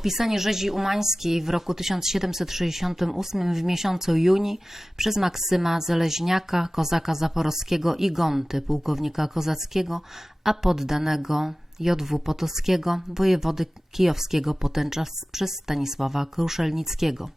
Opisanie rzezi umańskiej w roku 1768 w miesiącu juni przez Maksyma Zeleźniaka, kozaka zaporowskiego i Gonty, pułkownika kozackiego, a poddanego J.W. Potockiego, wojewody kijowskiego potęcza przez Stanisława Kruszelnickiego.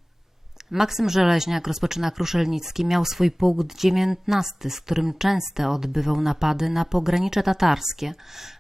Maksym Żeleźniak, rozpoczyna Kruszelnicki, miał swój pułk dziewiętnasty, z którym często odbywał napady na pogranicze tatarskie.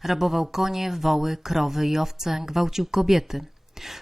Rabował konie, woły, krowy i owce, gwałcił kobiety.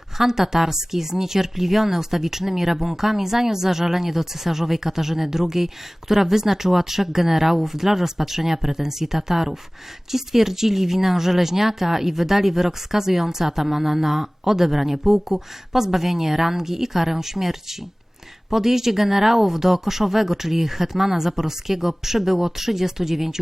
Han tatarski, zniecierpliwiony ustawicznymi rabunkami, zaniósł zażalenie do cesarzowej Katarzyny II, która wyznaczyła trzech generałów dla rozpatrzenia pretensji Tatarów. Ci stwierdzili winę Żeleźniaka i wydali wyrok skazujący atamana na odebranie pułku, pozbawienie rangi i karę śmierci. Po odjeździe generałów do Koszowego, czyli hetmana zaporowskiego, przybyło 39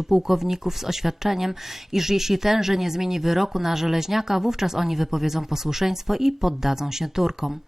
pułkowników z oświadczeniem, iż jeśli tenże nie zmieni wyroku na Żeleźniaka, wówczas oni wypowiedzą posłuszeństwo i poddadzą się Turkom.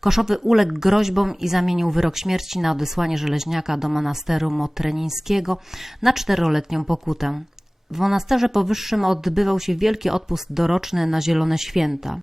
Koszowy uległ groźbom i zamienił wyrok śmierci na odesłanie Żeleźniaka do monasteru motrenińskiego na czteroletnią pokutę. W monasterze powyższym odbywał się wielki odpust doroczny na Zielone Święta.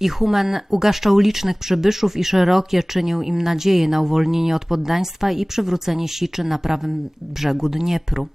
Ichumen ugaszczał licznych przybyszów i szerokie czynił im nadzieję na uwolnienie od poddaństwa i przywrócenie siczy na prawym brzegu Dniepru.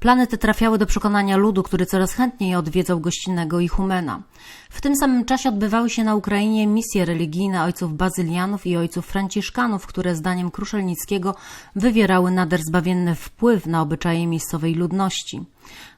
Plany te trafiały do przekonania ludu, który coraz chętniej odwiedzał gościnnego Ichumena. W tym samym czasie odbywały się na Ukrainie misje religijne ojców bazylianów i ojców franciszkanów, które zdaniem Kruszelnickiego wywierały nader zbawienny wpływ na obyczaje miejscowej ludności.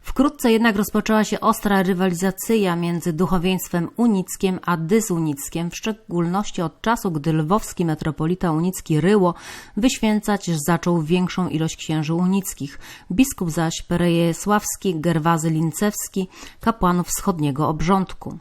Wkrótce jednak rozpoczęła się ostra rywalizacja między duchowieństwem unickiem a dysunickiem, w szczególności od czasu, gdy lwowski metropolita unicki Ryło wyświęcać zaczął większą ilość księży unickich, biskup zaś Perejesławski, Gerwazy Lincewski, kapłanów wschodniego obrządku.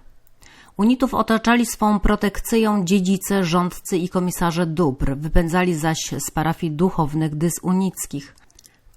Unitów otaczali swą protekcją dziedzice, rządcy i komisarze dóbr, wypędzali zaś z parafii duchownych dysunickich.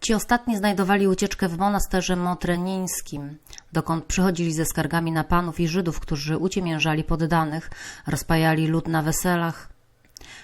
Ci ostatni znajdowali ucieczkę w monasterze motrenińskim, dokąd przychodzili ze skargami na panów i Żydów, którzy uciemiężali poddanych, rozpajali lud na weselach,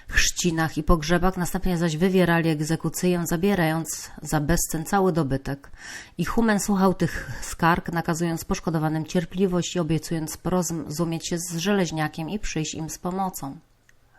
chrzcinach i pogrzebach, następnie zaś wywierali egzekucję, zabierając za bezcen cały dobytek. I Humen słuchał tych skarg, nakazując poszkodowanym cierpliwość i obiecując porozumieć się z Żeleźniakiem i przyjść im z pomocą.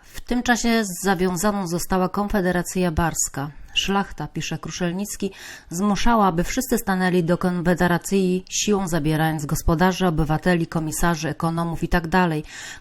W tym czasie zawiązaną została Konfederacja Barska. Szlachta, pisze Kruszelnicki, zmuszała, aby wszyscy stanęli do konfederacji siłą zabierając gospodarzy, obywateli, komisarzy, ekonomów itd. Tak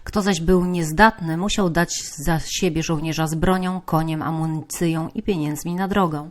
Kto zaś był niezdatny, musiał dać za siebie żołnierza z bronią, koniem, amunicją i pieniędzmi na drogę.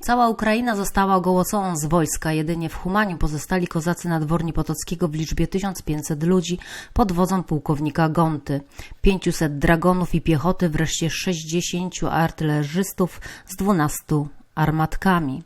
Cała Ukraina została ogołocona z wojska, jedynie w Humaniu pozostali kozacy nadworni Potockiego w liczbie 1500 ludzi pod wodzą pułkownika Gonty, 500 dragonów i piechoty, wreszcie 60 artylerzystów z 12 armatkami.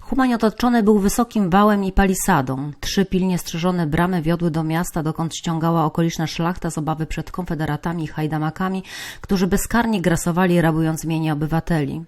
Humań otoczony był wysokim wałem i palisadą. Trzy pilnie strzeżone bramy wiodły do miasta, dokąd ściągała okoliczna szlachta z obawy przed konfederatami i hajdamakami, którzy bezkarnie grasowali, rabując mienie obywateli.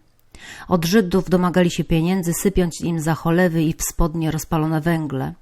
Od Żydów domagali się pieniędzy, sypiąc im za cholewy i w spodnie rozpalone węgle.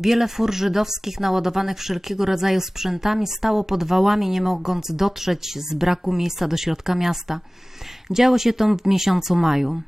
Wiele fur żydowskich naładowanych wszelkiego rodzaju sprzętami stało pod wałami, nie mogąc dotrzeć z braku miejsca do środka miasta. Działo się to w miesiącu maju.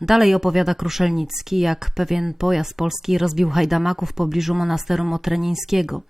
Dalej opowiada Kruszelnicki, jak pewien pojazd polski rozbił hajdamaków w pobliżu monasteru motrenińskiego.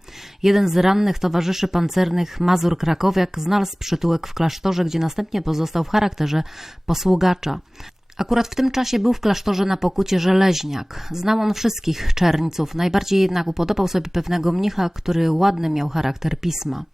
Jeden z rannych towarzyszy pancernych, Mazur Krakowiak, znalazł przytułek w klasztorze, gdzie następnie pozostał w charakterze posługacza. Akurat w tym czasie był w klasztorze na pokucie Żeleźniak. Znał on wszystkich czerniców, najbardziej jednak upodobał sobie pewnego mnicha, który ładny miał charakter pisma.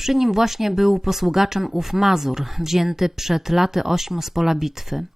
Przy nim właśnie był posługaczem ów Mazur, wzięty przed laty ośmiu z pola bitwy.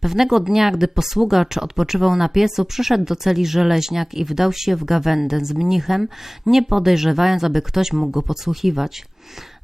Pewnego dnia, gdy posługacz odpoczywał na piecu, przyszedł do celi żeleźniak i wdał się w gawędę z mnichem, nie podejrzewając, aby ktoś mógł go podsłuchiwać.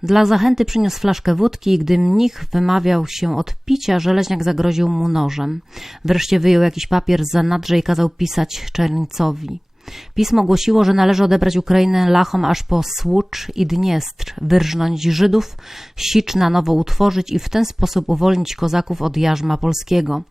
Dla zachęty przyniósł flaszkę wódki i gdy mnich wymawiał się od picia, żeleźniak zagroził mu nożem. Wreszcie wyjął jakiś papier z zanadrze i kazał pisać Czernicowi. Pismo głosiło, że należy odebrać Ukrainę Lachom aż po Słucz i Dniestr, wyrżnąć Żydów, Sicz na nowo utworzyć i w ten sposób uwolnić kozaków od jarzma polskiego.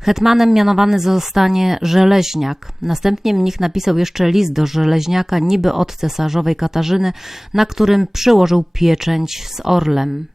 Hetmanem mianowany zostanie Żeleźniak. Następnie mnich napisał jeszcze list do Żeleźniaka, niby od cesarzowej Katarzyny, na którym przyłożył pieczęć z orlem.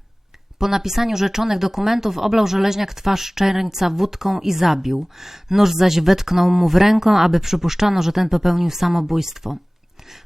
Po napisaniu rzeczonych dokumentów oblał żeleźniak twarz czerńca wódką i zabił. Nóż zaś wetknął mu w rękę, aby przypuszczano, że ten popełnił samobójstwo.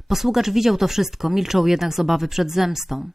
Posługacz widział to wszystko, milczał jednak z obawy przed zemstą.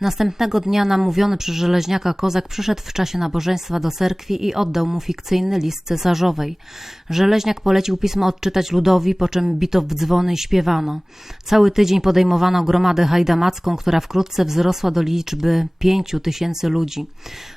Następnego dnia namówiony przez żeleźniaka kozak przyszedł w czasie nabożeństwa do cerkwi i oddał mu fikcyjny list cesarzowej. Żeleźniak polecił pismo odczytać ludowi, po czym bito w dzwony i śpiewano. Cały tydzień podejmowano gromadę hajdamacką, która wkrótce wzrosła do liczby pięciu tysięcy ludzi.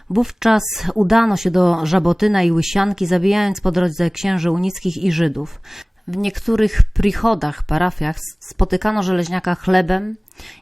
Wówczas udano się do Żabotyna i Łysianki, zabijając po drodze księży unickich i Żydów. W niektórych prichodach, parafiach spotykano żeleźniaka chlebem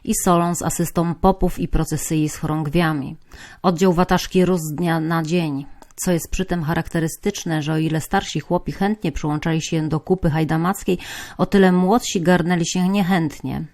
i solą z asystą popów i procesyi z chorągwiami. Oddział wataszki rósł z dnia na dzień, co jest przy tym charakterystyczne, że o ile starsi chłopi chętnie przyłączali się do kupy hajdamackiej, o tyle młodsi garnęli się niechętnie.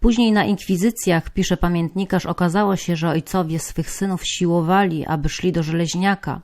Później na inkwizycjach, pisze pamiętnikarz, okazało się, że ojcowie swych synów siłowali, aby szli do żeleźniaka,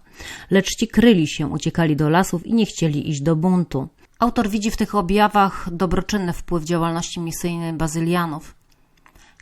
lecz ci kryli się, uciekali do lasów i nie chcieli iść do buntu. Autor widzi w tych objawach dobroczynny wpływ działalności misyjnej bazylianów.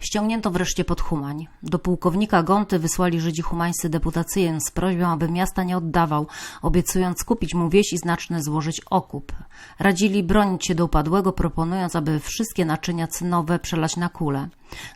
Ściągnięto wreszcie pod Humań. Do pułkownika Gonty wysłali Żydzi humańscy deputację z prośbą, aby miasta nie oddawał, obiecując kupić mu wieś i znaczny złożyć okup. Radzili bronić się do upadłego, proponując, aby wszystkie naczynia cynowe przelać na kulę.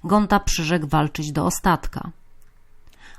Gonta przyrzekł walczyć do ostatka.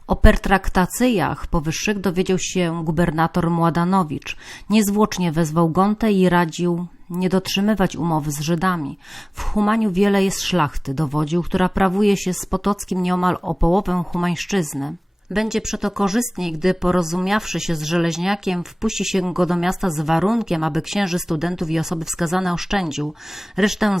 O pertraktacyjach powyższych dowiedział się gubernator Mładanowicz. Niezwłocznie wezwał Gontę i radził nie dotrzymywać umowy z Żydami. W Humaniu wiele jest szlachty, dowodził, która prawuje się z Potockim nieomal o połowę humańszczyzny. Będzie przeto korzystniej, gdy porozumiawszy się z Żeleźniakiem, wpuści się go do miasta z warunkiem, aby księży, studentów i osoby wskazane oszczędził. Resztę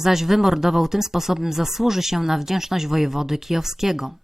zaś wymordował, tym sposobem zasłuży się na wdzięczność wojewody kijowskiego.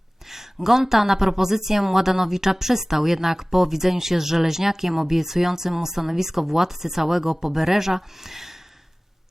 Gonta na propozycję Mładanowicza przystał, jednak po widzeniu się z Żeleźniakiem obiecującym mu stanowisko władcy całego Pobereża,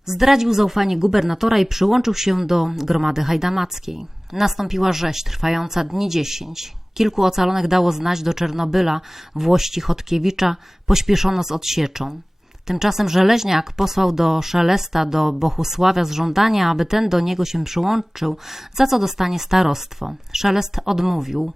zdradził zaufanie gubernatora i przyłączył się do gromady hajdamackiej. Nastąpiła rzeź trwająca dni dziesięć. Kilku ocalonych dało znać do Czernobyla, włości Chodkiewicza pośpieszono z odsieczą. Tymczasem Żeleźniak posłał do Szelesta, do Bohusławia z żądania, aby ten do niego się przyłączył, za co dostanie starostwo. Szelest odmówił.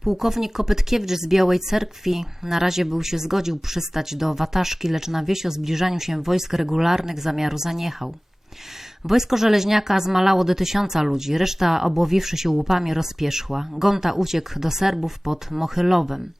Pułkownik Kopytkiewicz z Białej Cerkwi na razie był się zgodził przystać do Wataszki, lecz na wieś o zbliżaniu się wojsk regularnych zamiaru zaniechał. Wojsko Żeleźniaka zmalało do tysiąca ludzi, reszta obłowiwszy się łupami rozpieszła. Gonta uciekł do Serbów pod Mochylowem.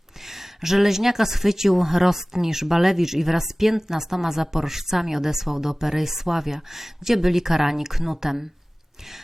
Żeleźniaka schwycił Rostnisz Balewicz i wraz z piętnastoma zaporożcami odesłał do Perejsławia, gdzie byli karani knutem.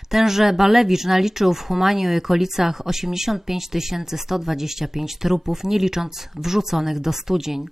Tenże Balewicz naliczył w Humanie i okolicach 85 125 trupów, nie licząc wrzuconych do studzień.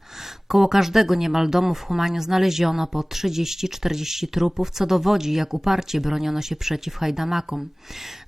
Koło każdego niemal domu w Humaniu znaleziono po 30-40 trupów, co dowodzi, jak uparcie broniono się przeciw hajdamakom.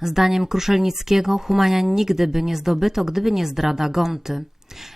Zdaniem Kruszelnickiego Humania nigdy by nie zdobyto, gdyby nie zdrada Gonty.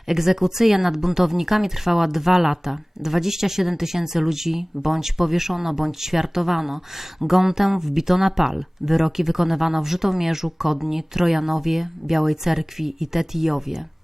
Egzekucja nad buntownikami trwała dwa lata. 27 tysięcy ludzi bądź powieszono, bądź ćwiartowano. Gątę wbito na pal. Wyroki wykonywano w Żytomierzu, Kodni, Trojanowie, Białej Cerkwi i Tetijowie.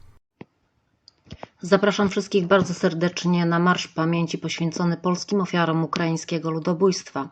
Zapraszam wszystkich bardzo serdecznie na Marsz Pamięci poświęcony polskim ofiarom ukraińskiego ludobójstwa.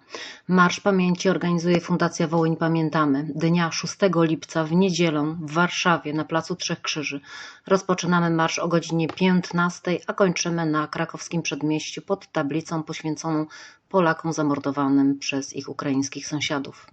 Marsz Pamięci organizuje Fundacja Wołyń Pamiętamy. Dnia 6 lipca w niedzielę w Warszawie na Placu Trzech Krzyży. Rozpoczynamy marsz o godzinie 15, a kończymy na krakowskim przedmieściu pod tablicą poświęconą Polakom zamordowanym przez ich ukraińskich sąsiadów.